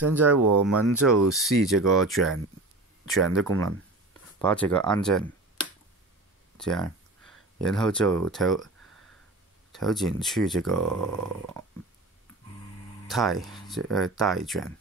现在我们就试这个卷卷的功能，把这个按键这样，然后就调调整去这个带这呃带卷，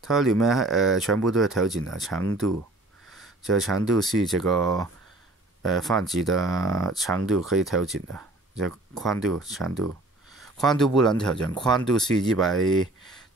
它里面呃全部都是调整的长度，这长度是这个呃放纸的长度可以调整的，这宽度长度宽度不能调整，宽度是一百。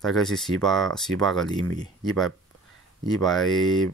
大概是十八十八个厘米，一百一百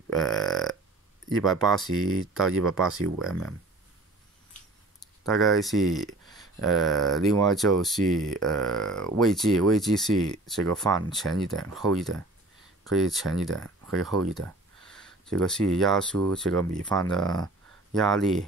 呃一百八十到一百八十五 mm，大概是呃另外就是呃位置位置是这个饭前一点后一点，可以前一点可以后一点，这个是压缩这个米饭的压力。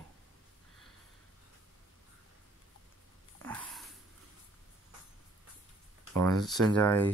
我们现在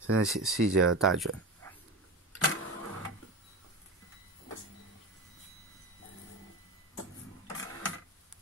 现在细细节的带转，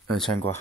嗯，牵挂。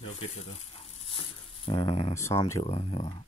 有几条的？嗯，三条啊，是吧？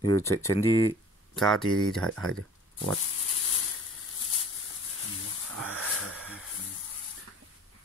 要整整啲加啲，系系啫，我。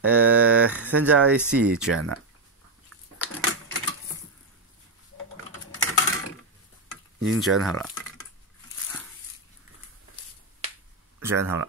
呃，现在是卷了，已经卷好了，卷好啦。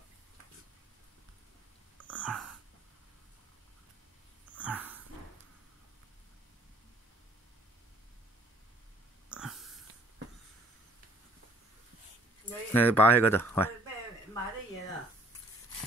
你把喺嗰度，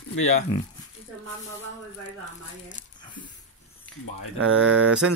咩嘢？上晚冇买诶，先